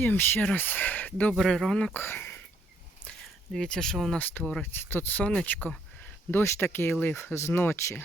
Всім ще раз добрий ранок. Дивіться, що у нас твориться. Тут сонечко, дощ такий лив з ночі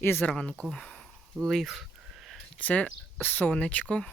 і зранку лив. Це сонечко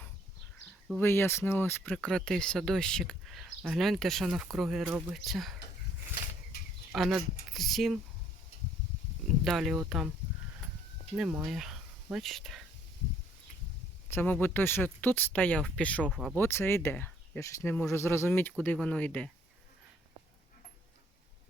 вияснилось, прекратився дощик. Гляньте, що навкруги робиться. А над цим далі отам немає. Бачите? Це, мабуть, той, що тут стояв, пішов, або це йде. Я щось не можу зрозуміти, куди воно йде.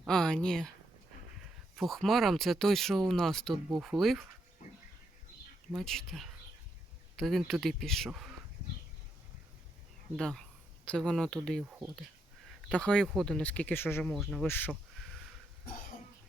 А, ні. По хмарам це той, що у нас тут був лив. Бачите? То він туди пішов. Да, це воно туди і входить. Та хай і входить, наскільки ж вже можна. Ви що?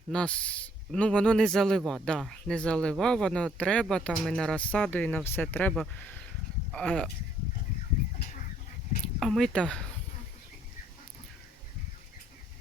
Нас. Ну, воно не залива, да. Не залива, воно треба, там і на розсаду, і на все треба. А, а ми то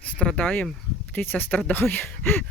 страдаємо, птиця страдає.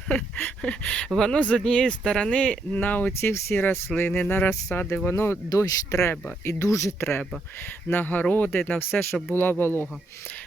Воно з однієї сторони на оці всі рослини, на розсади, воно дощ треба і дуже треба. На городи, на все, щоб була волога.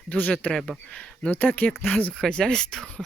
Дуже треба. Ну так як нас хазяйство,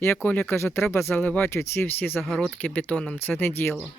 я Коля каже, треба заливати оці всі загородки бетоном. Це не діло.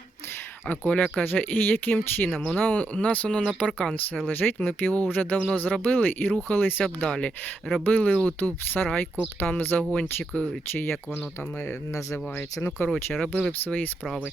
А Коля каже, і яким чином? У нас воно на паркан все лежить. Ми його вже давно зробили і рухалися б далі. Робили оту сарайку, б там загончик, е, чи як воно там е, називається. Ну, коротше, робили б свої справи.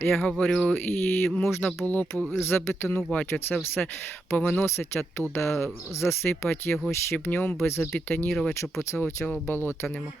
Я говорю, і можна було б забетонувати, оце все повиносити оттуда, засипати його щебнем, безобетонірувати, щоб оцього цього болота нема.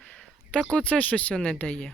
Так оце щось не дає.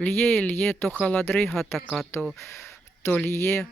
Лє, лє, то холодрига така, то, то лє,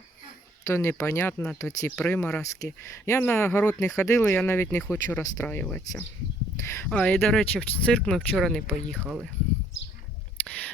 то непонятно, то ці приморозки. Я на город не ходила, я навіть не хочу розстраюватися. А, і, до речі, в цирк ми вчора не поїхали.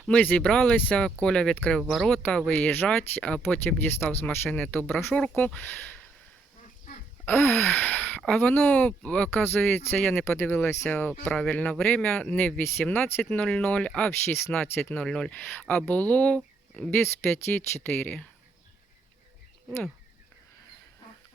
Ми зібралися, Коля відкрив ворота, виїжджать, а потім дістав з машини ту брошурку. А воно, оказується, я не подивилася правильно время, не в 18.00, а в 16.00. А було без 5.4. Ну,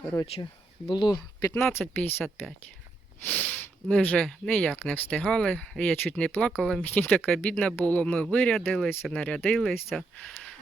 коротше, було 15.55. Ми вже ніяк не встигали. Я чуть не плакала, мені така бідна було. Ми вирядилися, нарядилися.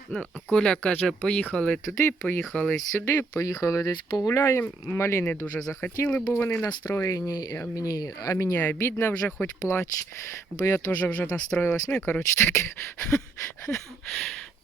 Ну, Коля каже, поїхали туди, поїхали сюди, поїхали десь погуляємо. Малі не дуже захотіли, бо вони настроєні. А мені, а мені обідно вже хоч плач, бо я теж вже настроїлась. Ну і коротше таке.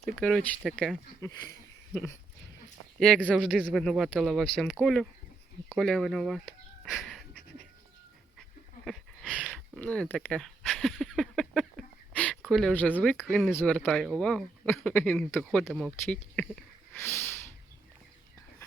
Це коротше таке. Я, як завжди, звинуватила во всьому Колю. Коля винуват. Ну і таке. Коля вже звик, він не звертає увагу. Він то ходить, мовчить.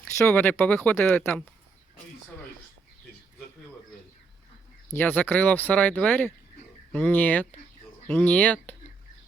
Що вони повиходили там? Я закрила в сарай двері? Нет. Нет.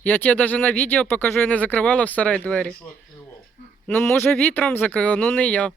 Я тебе даже на відео покажу, я не закривала в сарай двері. Ну, може, вітром закрила, ну не я.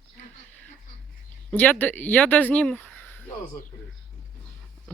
Я, я дознім. Я закрив.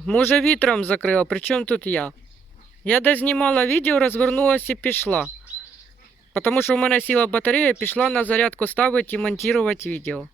Може, вітром закрила, при чому тут я? Я дознімала відео, розвернулася і пішла. Тому що в мене сіла батарея, пішла на зарядку ставити і монтувати відео.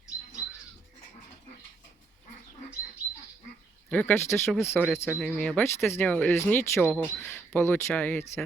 Ви кажете, що ви ссоритися не вміє. Бачите, з нього з нічого виходить.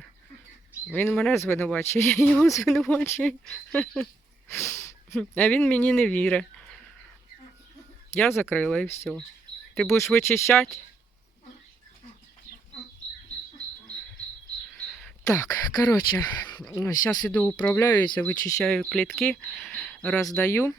Він мене звинувачує, я його звинувачую. А він мені не вірить. Я закрила і все. Ти будеш вичищати? Так, коротше, зараз іду управляюся, вичищаю клітки, роздаю.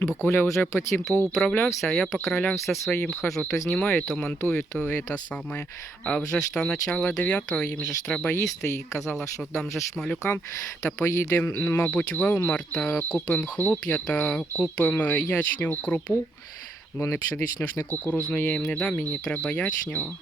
Бо Коля вже потім поуправлявся, а я по кролям все своїм хожу. То знімаю, то монтую, то це саме. А вже ж та начало 9 їм же ж треба їсти. І казала, що дам же ж. Та поїдемо, мабуть, в Велмар та купимо хлоп'я та купимо ячню крупу. Бо не пшеничну ж не кукурузну я їм не дам, мені треба ячнього.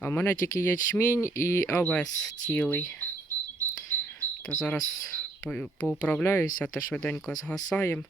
А в мене тільки ячмінь і овес цілий. То зараз поуправляюся, те швиденько згасаємо.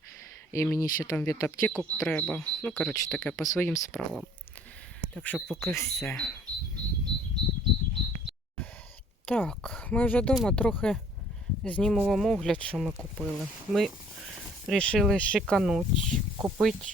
І мені ще там від аптеку треба. Ну, коротше, таке по своїм справам. Так що поки все. Так, ми вже вдома трохи знімемо вам огляд, що ми купили. Ми вирішили шикануть, купити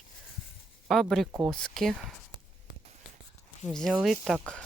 абрикоски. Взяли так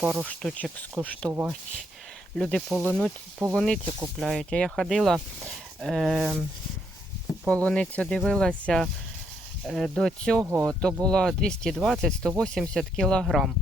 пару штучок скуштувати. Люди полуницю, купляють. А я ходила, е, полуницю дивилася е, до цього, то було 220-180 кілограм.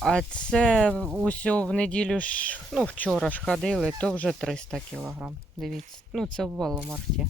А це усьо в неділю ж, ну вчора ж ходили, то вже 300 кілограм. Дивіться, ну це в Валомарті.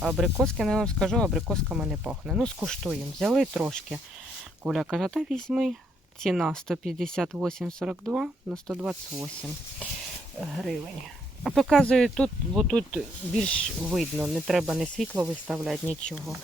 А абрикоски, не вам скажу, абрикосками не пахне. Ну, скуштуємо. Взяли трошки. Коля каже, та візьми. Ціна 158,42 на 128 гривень. А показую тут, бо тут більш видно, не треба ні світло виставляти, нічого.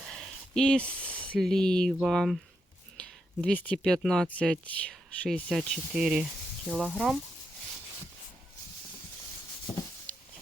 І сліва 215,64 кілограм.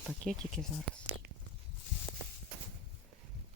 Пакетики зараз.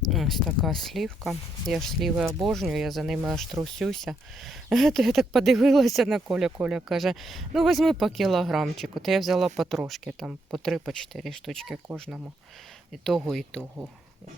Ось така слівка. Я ж сліви обожнюю, я за ними аж трусюся. Я так подивилася на Коля. Коля каже, ну візьми по кілограмчику. То я взяла потрошки, там по три, по чотири штучки кожному. І того, і того.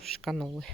Шканули.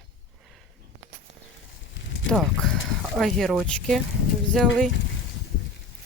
Так, огірочки взяли.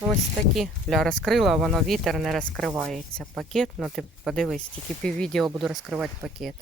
Ось такі. Ля розкрила, воно вітер не розкривається. Пакет, ну ти подивись, тільки піввідео буду розкривати пакет.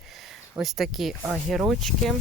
Ось такі огірочки.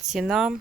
Ціна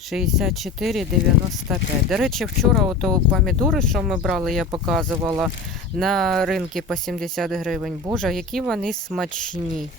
64,95. До речі, вчора ото помідори, що ми брали, я показувала на ринку по 70 гривень. Боже, які вони смачні.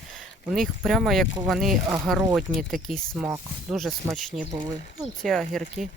У них прямо як вони огородні такий смак. Дуже смачні були. Ну, ці огірки.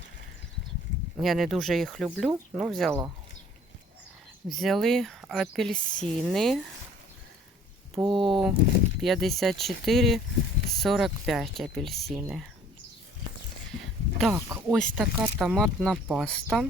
Я не дуже їх люблю, ну взяла. Взяли апельсини по 54,45 апельсини. Так, ось така томатна паста.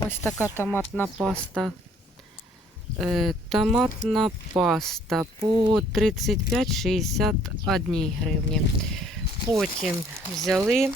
Ось така томатна паста. Е, томатна паста по 35,61 гривні. Потім взяли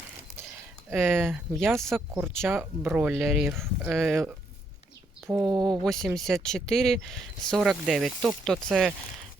е, м'ясо курча бройлерів е, по 84,49. Тобто це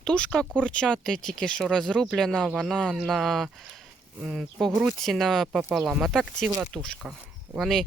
тушка курчати, тільки що розрублена, вона на по грудці напополам. А так ціла тушка. Вони,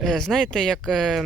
е, знаєте, як е,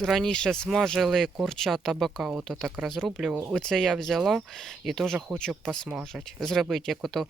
раніше смажили курчата бока, ото так розрублювали. Оце я взяла і теж хочу посмажити. Зробити, як ото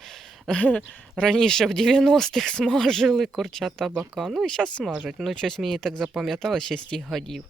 раніше в 90-х смажили курчата бока. Ну і зараз смажать. Ну, щось мені так запам'ятало ще з тих годів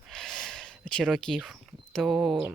чи років. То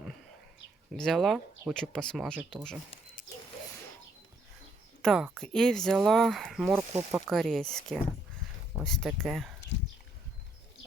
взяла, хочу посмажити теж. Так, і взяла моркву по-корейськи. Ось таке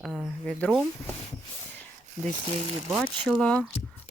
е, відро. Десь я її бачила.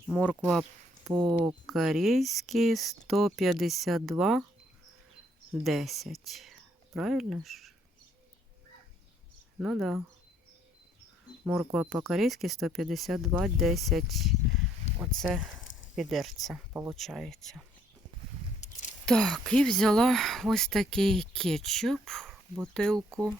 Морква по-корейськи 152 10. Правильно ж? Ну да. Морква по-корейськи 152 10. Оце відерця, виходить. Так, і взяла ось такий кетчуп, бутилку.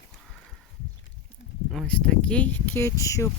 Ось такий кетчуп.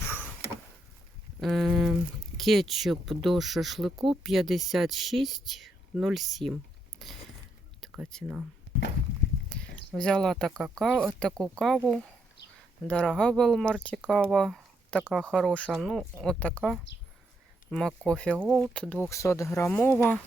Е, кетчуп до шашлику 56,07. Така ціна. Взяла така, ка- таку каву. Дорога Велмарті кава. Така хороша. Ну, отака. Макофі Голд 200 грамова.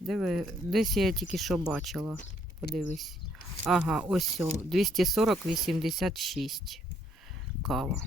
Диви, десь я тільки що бачила. Подивись. Ага, ось о, 240,86 кава.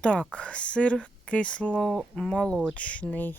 Так, сир кисломолочний.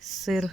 Сир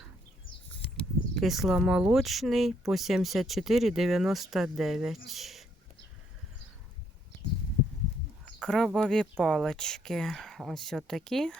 кисломолочний по 74,99. Крабові палочки. Ось отакі.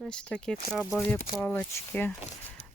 Ось такі крабові палочки.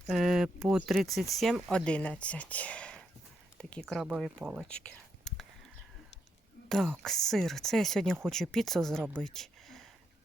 Е, По 37,11. Такі крабові палочки. Так, сир. Це я сьогодні хочу піцу зробити.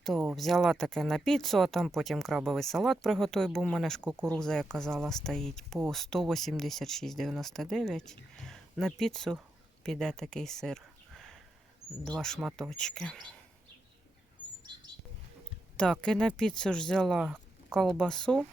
То взяла таке на піцу, а там потім крабовий салат приготую, бо в мене ж кукуруза, я казала, стоїть по 186,99. На піцу піде такий сир. Два шматочки. Так, і на піцу ж взяла колбасу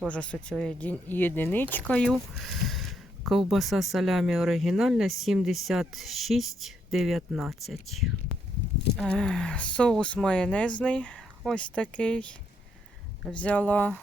Теж з цією єди- єдиничкою. Ковбаса салямі оригінальна 76,19. Е, Соус майонезний ось такий. Взяла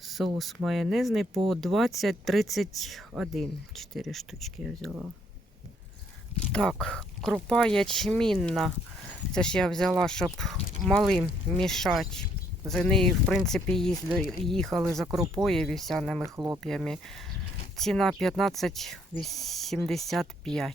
соус майонезний по 20,31. 4 штучки я взяла. Так, крупа ячмінна. Це ж я взяла, щоб малим мішати. За нею, в принципі, їхали за крупою вівсяними хлоп'ями. Ціна 15,85.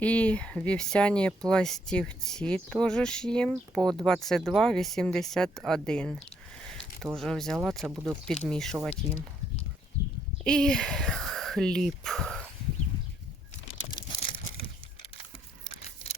І вівсяні пластівці теж ж їм по 22,81. Теж взяла, це буду підмішувати їм. І хліб.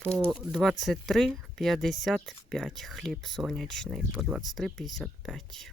По 23,55 хліб сонячний, по 23,55.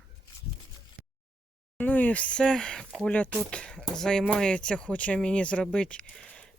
Ну і все. Коля тут займається, хоче мені зробити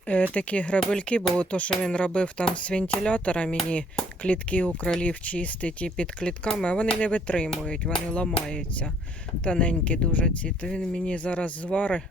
е, такі грабельки, бо то, що він робив там з вентилятора, мені клітки у кролів чистить і під клітками, а вони не витримують, вони ламаються. Тоненькі дуже ці. То він мені зараз зварить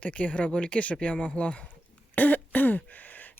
такі грабельки, щоб я могла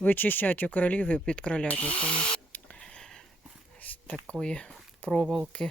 вичищати у кролів і під кролятниками. З такої проволоки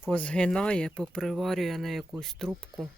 позгинає, поприварює на якусь трубку.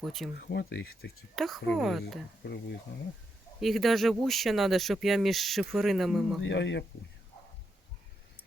Потім. Хватить їх такі. Та приблизно- Приблизно, ну. Їх навіть вуще треба, щоб я між шиферинами ну могла. я, я понял.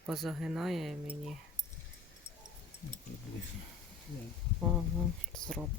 Позагинає мені. Приблизно. Зроб.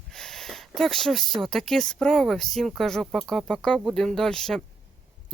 Так що все, такі справи. Всім кажу пока-пока. Будемо далі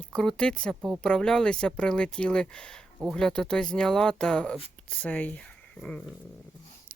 крутитися, поуправлялися, прилетіли. Угляд ото зняла та цей.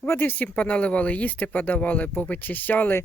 Води всім поналивали, їсти подавали, повичищали,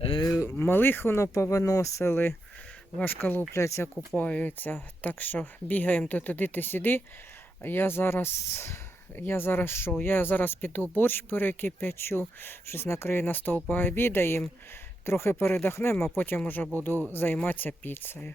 е, малих воно повиносили, важко лупляться, купаються. Так що бігаємо то туди, то сюди. Я зараз, я зараз що? Я зараз піду борщ перекипячу, щось накрию на стол пообідаємо, трохи передохнемо, а потім уже буду займатися піцею.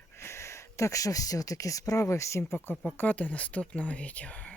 Так що все, такі справи. Всім пока-пока, до наступного відео.